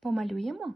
Помалюємо?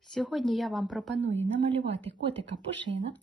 Сьогодні я вам пропоную намалювати котика пушина.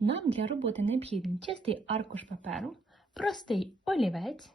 Нам для роботи необхідний чистий аркуш паперу, простий олівець,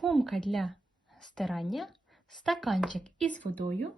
гумка для стирання, стаканчик із водою,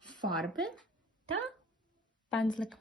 фарби та пензлик.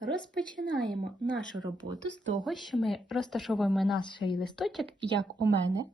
Розпочинаємо нашу роботу з того, що ми розташовуємо наш листочок, як у мене,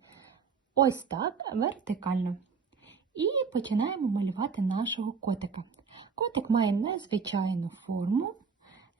ось так вертикально. І починаємо малювати нашого котика. Котик має незвичайну форму.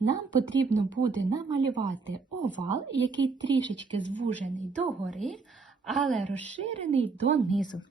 Нам потрібно буде намалювати овал, який трішечки звужений догори, але розширений донизу.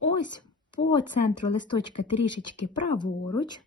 Ось по центру листочка трішечки праворуч.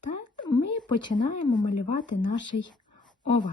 Так, ми починаємо малювати наш овал.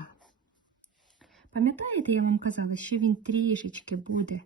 Пам'ятаєте, я вам казала, що він трішечки буде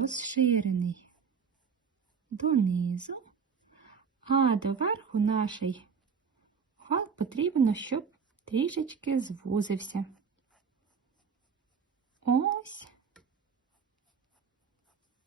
розширений донизу, а доверху нашій овал потрібно, щоб трішечки звузився. Ось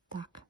так.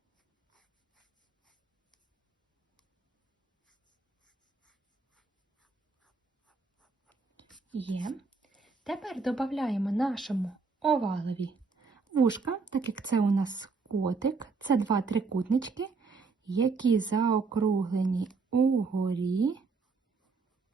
Є. Тепер додаємо нашому овалові вушка, так як це у нас котик, це два трикутнички, які заокруглені угорі,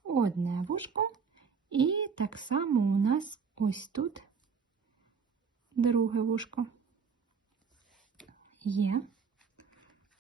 одне вушко, і так само у нас ось тут друге вушко. Є.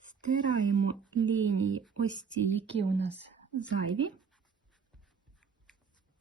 Стираємо лінії ось ці, які у нас зайві.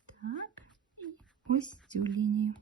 Так, і ось цю лінію.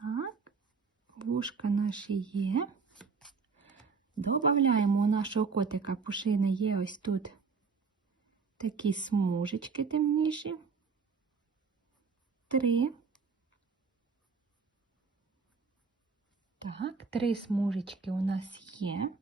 Так, вушка наші є. Добавляємо у нашого котика пушини є ось тут такі смужечки темніші. Три. Так, три смужечки у нас є.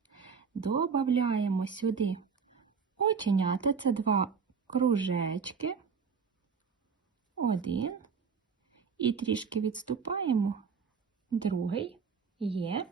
Добавляємо сюди оченята. Це два кружечки. Один. І трішки відступаємо. Другий є.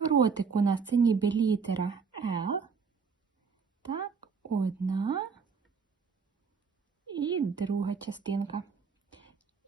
Ротик у нас це ніби літера L. Так, одна і друга частинка.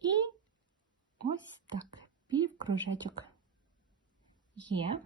І ось так, півкружечок є.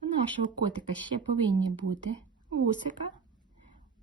У нашого котика ще повинні бути вусика.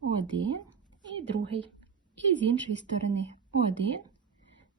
Один і другий. І з іншої сторони один,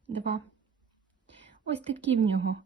два. Ось такі в нього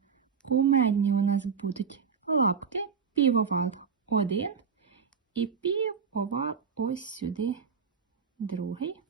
кумедні у нас будуть лапки, півовал один і півовал ось сюди другий.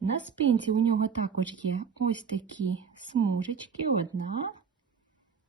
На спинці у нього також є ось такі смужечки, одна,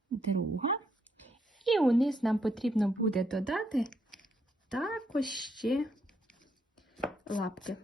друга. І униз нам потрібно буде додати також ще лапки.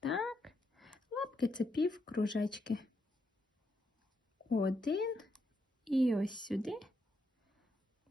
Так, лапки це пів кружечки. Один і ось сюди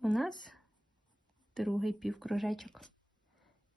у нас другий півкружечок.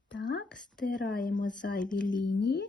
Так, стираємо зайві лінії.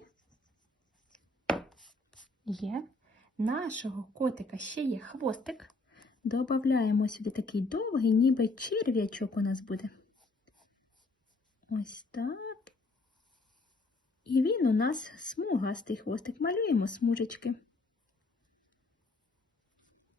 Є. Нашого котика ще є хвостик. Додаємо сюди такий довгий, ніби черв'ячок у нас буде. Ось так. І він у нас смугастий хвостик. Малюємо смужечки.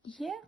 Є.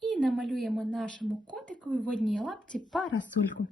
І намалюємо нашому котикові в одній лапці парасольку.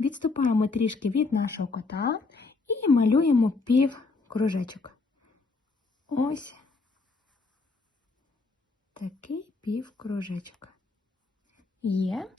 Відступаємо трішки від нашого кота і малюємо пів кружечок. Ось такий пів кружечок. Є.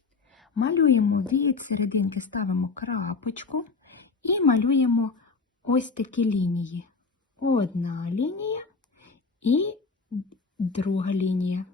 Малюємо від серединки, ставимо крапочку і малюємо ось такі лінії. Одна лінія і друга лінія.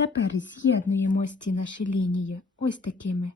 Тепер з'єднуємо ось ці наші лінії ось такими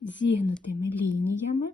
зігнутими лініями.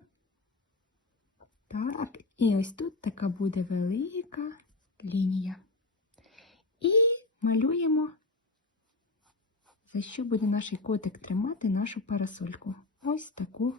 Так, і ось тут така буде велика лінія. І малюємо, за що буде наш котик тримати нашу парасольку. Ось таку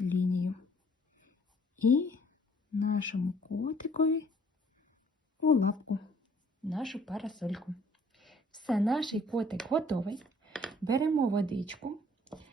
лінію. І нашому котикові у лапку нашу парасольку. Все, наш котик готовий. Беремо водичку,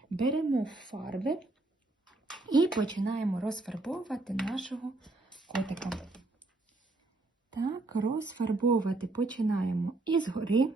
беремо фарби і починаємо розфарбовувати нашого котика. Так, розфарбовувати починаємо із гори.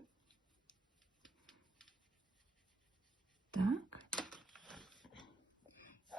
Так.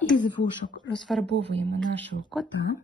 Із вушок розфарбовуємо нашого кота.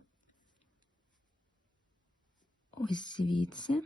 Ось звідси.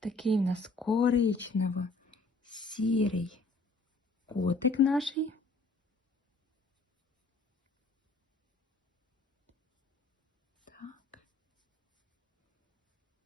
Такий в нас коричнево сірий котик наший. Так.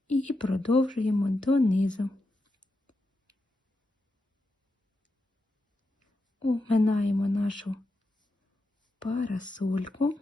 І продовжуємо донизу. Уминаємо нашу парасольку.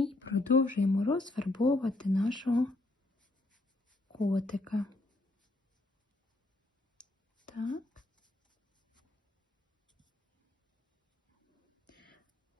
І продовжуємо розфарбовувати нашого котика. Так.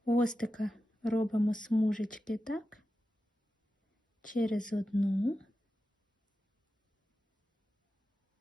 Хвостика робимо смужечки так, через одну,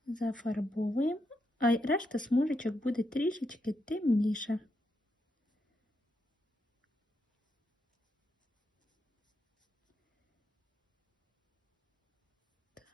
зафарбовуємо, а решта смужечок буде трішечки темніше.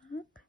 Так.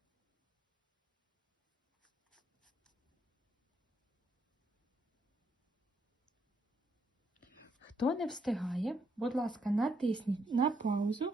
Хто не встигає, будь ласка, натисніть на паузу,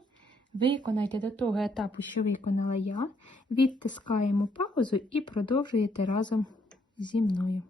виконайте до того етапу, що виконала я, відтискаємо паузу і продовжуєте разом зі мною.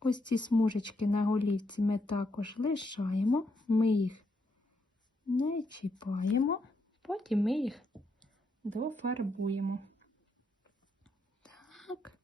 Ось ці смужечки на голівці ми також лишаємо, ми їх не чіпаємо, потім ми їх дофарбуємо. Так.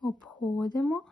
Обходимо,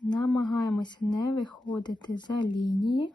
намагаємося не виходити за лінії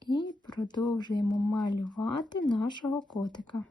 і продовжуємо малювати нашого котика.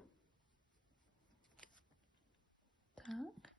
Так.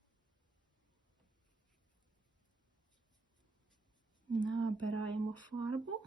Набираємо фарбу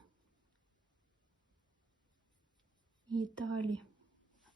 і далі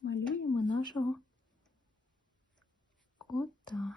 малюємо нашого кота.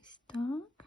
Ось так.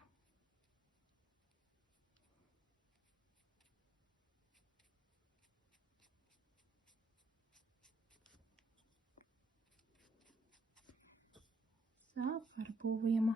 Зафарбовуємо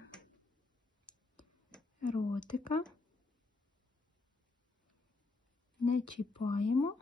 ротика, не чіпаємо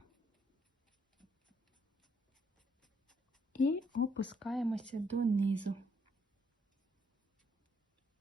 і опускаємося донизу.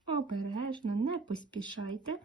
Обережно, не поспішайте.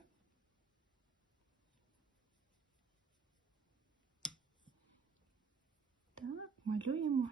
Так, малюємо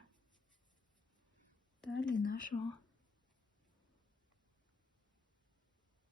далі нашого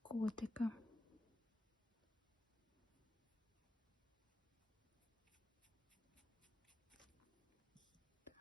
котика.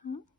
Так.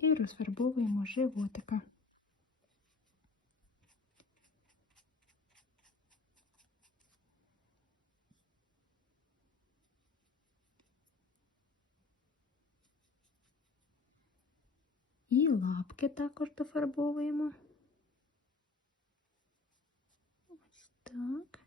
І розфарбовуємо животика. І лапки також дофарбовуємо. Ось так.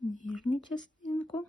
Нижню частинку.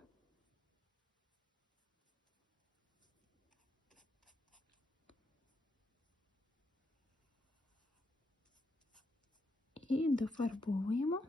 І дофарбовуємо.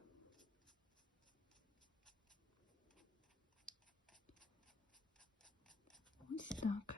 Ось так.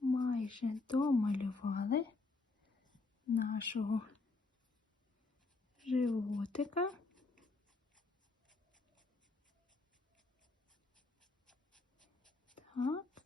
Майже домалювали нашого животика. Так,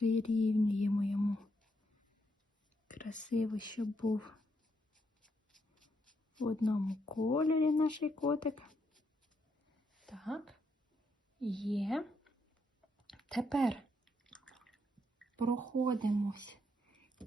вирівнюємо йому. Красиво, щоб був в одному кольорі наш котик. Так, є. Тепер проходимось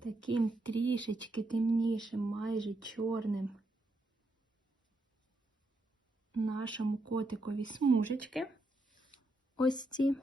таким трішечки темнішим, майже чорним нашому котикові смужечки. Ось ці.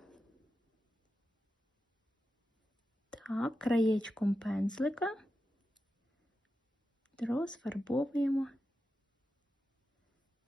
Так, краєчком пензлика розфарбовуємо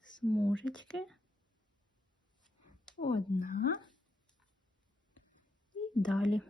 смужечки. Одна і далі.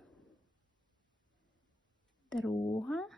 Друга.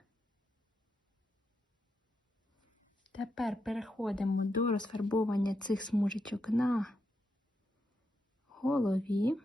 Тепер переходимо до розфарбовування цих смужечок на голові.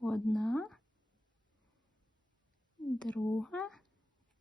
Одна, друга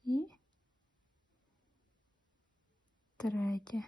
і третя.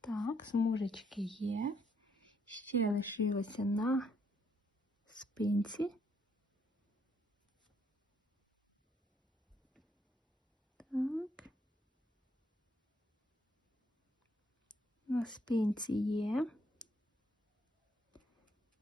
Так, смужечки є. Ще лишилося на спинці. Так. На спинці є.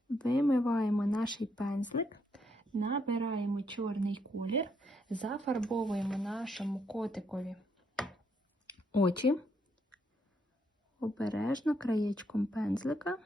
Вимиваємо наш пензлик, набираємо чорний колір, зафарбовуємо нашому котикові очі, обережно краєчком пензлика,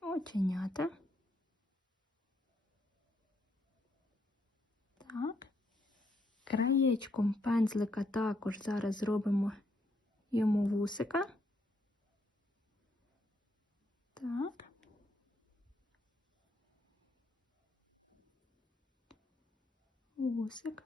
оченята. Так. Краєчком пензлика також зараз зробимо йому вусика. Так. Вусик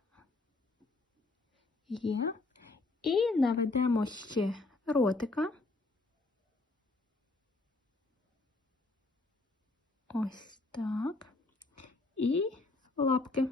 є. І наведемо ще ротика. Ось так. І лапки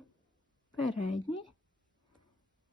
передні.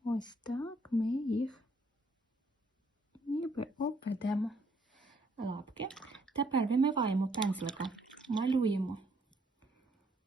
Ось так ми їх ніби обведемо лапки. Тепер вимиваємо пензлика, малюємо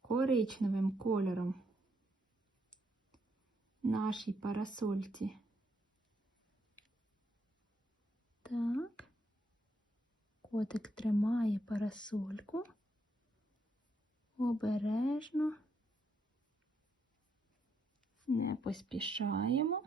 коричневим кольором нашій парасольці. Так, котик тримає парасольку, обережно, не поспішаємо.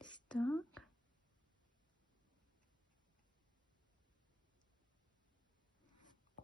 Ось так.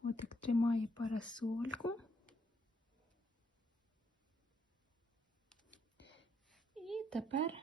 Котик тримає парасольку. І тепер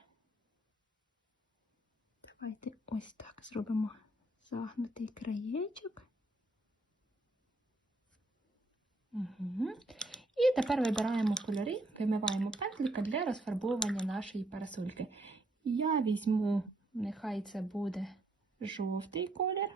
давайте ось так зробимо загнутий краєчок. Угу. І тепер вибираємо кольори, вимиваємо пензлика для розфарбовування нашої парасольки. Я візьму, нехай це буде жовтий колір.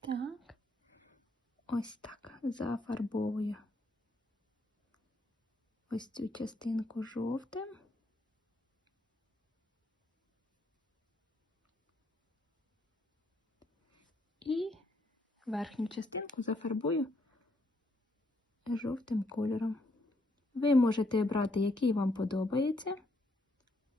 Так, ось так зафарбовую ось цю частинку жовтим. І верхню частинку зафарбую жовтим кольором. Ви можете обрати, який вам подобається.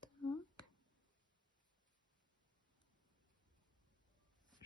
Так.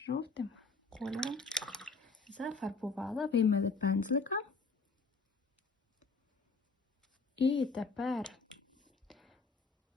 Жовтим кольором зафарбувала, вимили пензлика. І тепер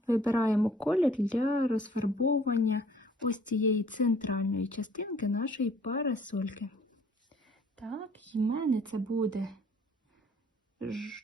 вибираємо колір для розфарбовування ось цієї центральної частинки нашої парасольки. Так, і в мене це буде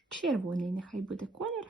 червоний, нехай буде колір.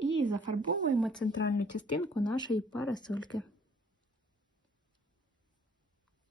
І зафарбовуємо центральну частинку нашої парасольки.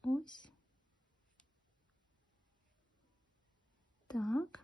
Ось. Так.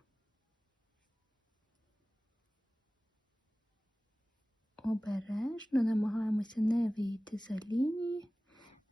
Обережно намагаємося не вийти за лінії,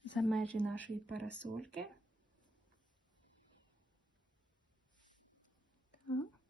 за межі нашої парасольки. Так.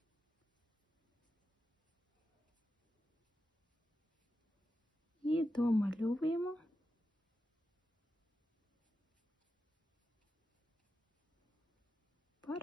І домальовуємо.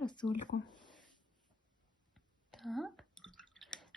Парасольку. Так,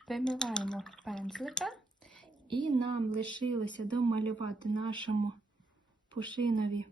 вимиваємо пензлика, і нам лишилося домалювати нашому пушинові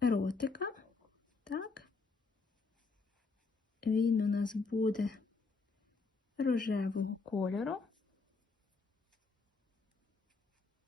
ротика. Так, він у нас буде рожевого кольору.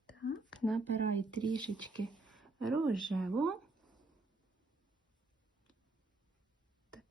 Так, набирай трішечки рожевого,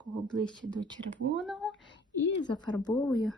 такого ближче до червоного, і зафарбовую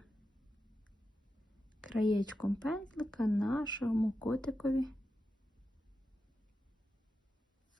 краєчком пензлика нашому котикові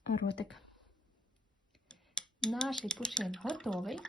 ротик. Наш пушин готовий.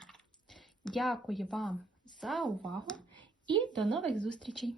Дякую вам за увагу і до нових зустрічей!